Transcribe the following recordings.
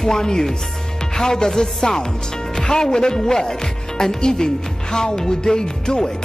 GH1 use? How does it sound? How will it work? And even how would they do it?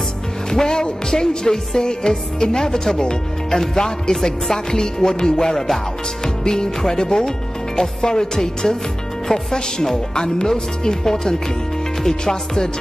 Well, change, they say, is inevitable, and that is exactly what we were about. Being credible, authoritative, professional, and most importantly, a trusted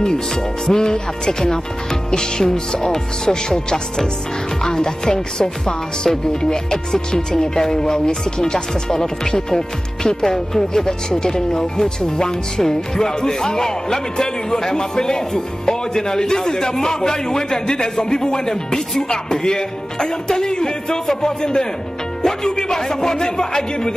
news source. We have taken up issues of social justice, and I think so far so good. We're executing it very well. We're seeking justice for a lot of people, people who hitherto didn't know who to run to. You are too small. Let me tell you, you are I am too appealing small. to all journalists. This is the to mob that you went and did, and some people went and beat you up. Here, I am telling you. They're still supporting them. What do you mean by I supporting? never argued with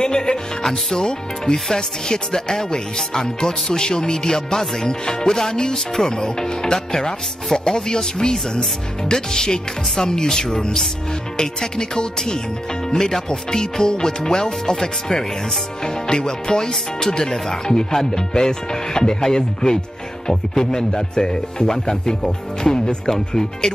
any. And so, we first hit the airwaves and got social media buzzing with our news promo that perhaps for obvious reasons did shake some newsrooms. A technical team made up of people with wealth of experience. They were poised to deliver. we had the best, the highest grade of equipment that uh, one can think of in this country. It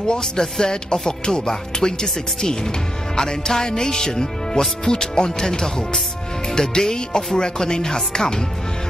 was the 3rd of October 2016. An entire nation was put on tenterhooks. The day of reckoning has come,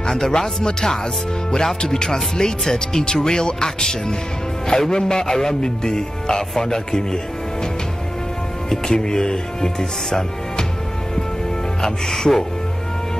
and the razzmatazz would have to be translated into real action. I remember around midday, our founder came here. He came here with his son. I'm sure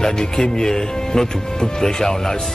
that they came here not to put pressure on us,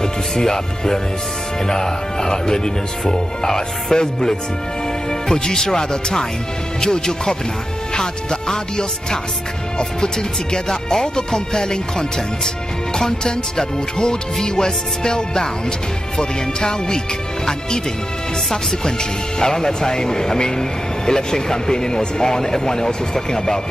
but to see our preparedness and our, our readiness for our first bulletin. Producer at the time, Jojo Kobna, had the arduous task of putting together all the compelling content. Content that would hold viewers spellbound for the entire week and even subsequently. Around that time, I mean, election campaigning was on. Everyone else was talking about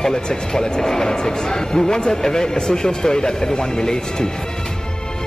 politics, politics, politics. We wanted a, very, a social story that everyone relates to.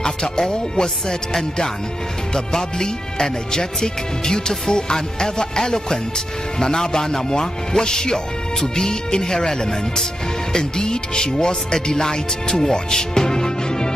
After all was said and done, the bubbly, energetic, beautiful, and ever eloquent Nana Aba Anamoah was sure to be in her element. Indeed, she was a delight to watch.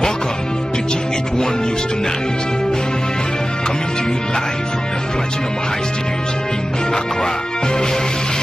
Welcome to GH1 News Tonight. Coming to you live from the Platinum High Studios in Accra.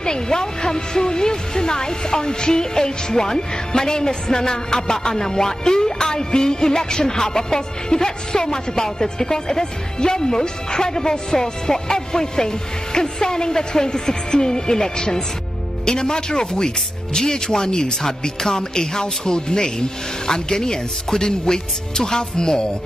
Evening. Welcome to News Tonight on GH1. My name is Nana Aba Anamoah, EIB Election Hub. Of course, you've heard so much about it because it is your most credible source for everything concerning the 2016 elections. In a matter of weeks, GH1 News had become a household name and Ghanaians couldn't wait to have more.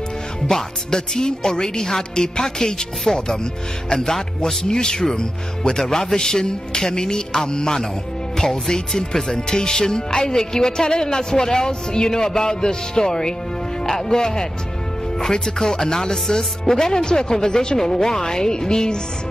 But the team already had a package for them, and that was Newsroom with a ravishing Keminni Amanor. Pulsating presentation, Isaac, you were telling us what else you know about this story. Uh, go ahead. critical analysis, We'll get into a conversation on why these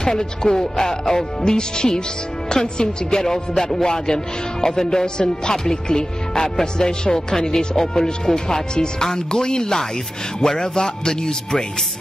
political uh, of these chiefs can't seem to get off that wagon of endorsing publicly uh, presidential candidates or political parties. and going live wherever the news breaks.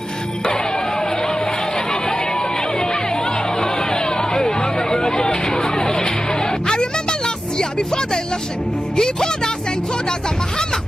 I remember last year, before the election, he called us and told us that Mahama,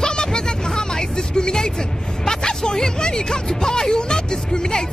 former President Mahama, is discriminating. But as for him, when he comes to power, he will not discriminate.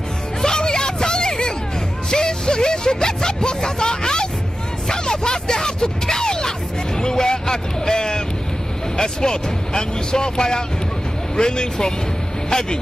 We were at um, a spot and we saw fire raining from heaven.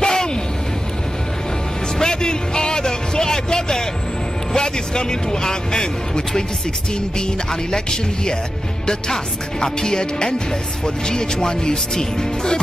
Boom! Spreading all the. So I thought the world is coming to an end. With 2016 being an election year, the task appeared endless for the GH1 News team. The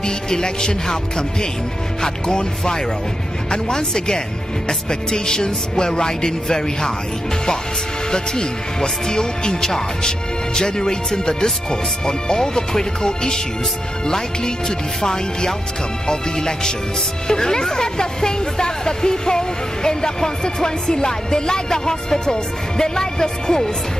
EIB Election Hub campaign had gone viral, and once again, expectations were riding very high. But the team was still in charge, generating the discourse on all the critical issues likely to define the outcome of the elections. You've listed the things that the people in the constituency like. They like the hospitals, they like the schools,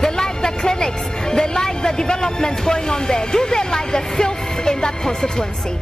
they like the clinics, they like the developments going on there. Do they like the filth in that constituency?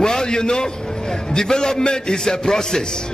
Well, you know, development is a process.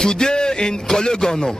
Today in Korle Gonno,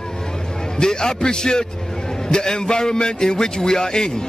they appreciate the environment in which we are in.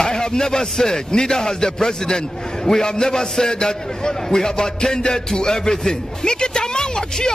I have never said, neither has the president, we have never said that we have attended to everything. Mikita Mangwachi.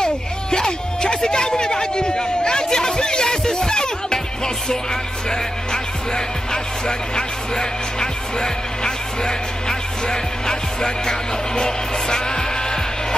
Chasika Gumi Bagim. Anti Afi is some. Koso asẹ asẹ asẹ asẹ asẹ asẹ asẹ asẹ Ghana for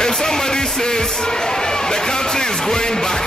If somebody says the country is going back,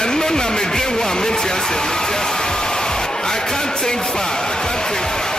and no na me dream one mentiase, I can't think far. I can't think far.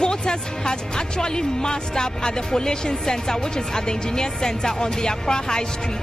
Voters had actually massed up at the collation center, which is at the engineer center on the Accra High Street,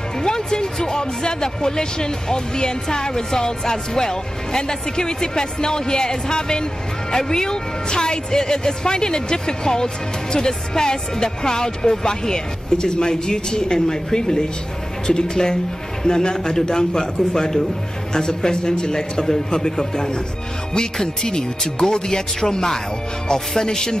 wanting to observe the collation of the entire results as well. And the security personnel here is having a real tight, is finding it difficult to disperse the crowd over here. It is my duty and my privilege to declare Nana Addo Dankwa Akufo-Addo as the President-elect of the Republic of Ghana. We continue to go the extra mile of furnishing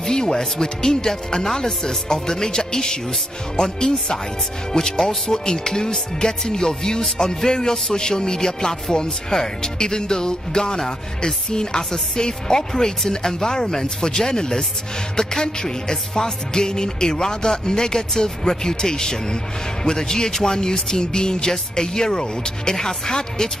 viewers with in-depth analysis of the major issues on Insights, which also includes getting your views on various social media platforms heard. Even though Ghana is seen as a safe operating environment for journalists, the country is fast gaining a rather negative reputation. With the GH1 News team being just a year old, it has had its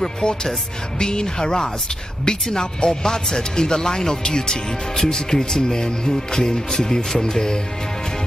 reporters being harassed, beaten up, or battered in the line of duty. Two security men who claimed to be from the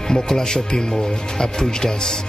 Makola shopping mall approached us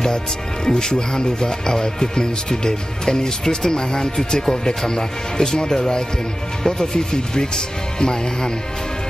that we should hand over our equipment to them. And he's twisting my hand to take off the camera. It's not the right thing. What if he breaks my hand?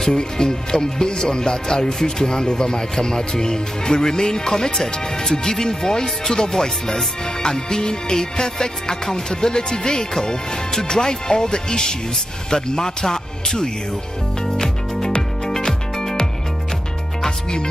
So, in, um, based on that, I refuse to hand over my camera to him. We remain committed to giving voice to the voiceless and being a perfect accountability vehicle to drive all the issues that matter to you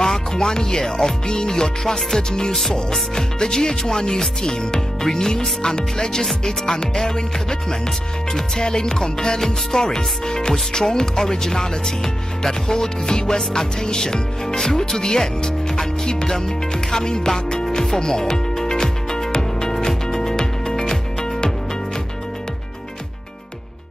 mark one year of being your trusted news source, the GH1 News team renews and pledges its unerring commitment to telling compelling stories with strong originality that hold viewers' attention through to the end and keep them coming back for more.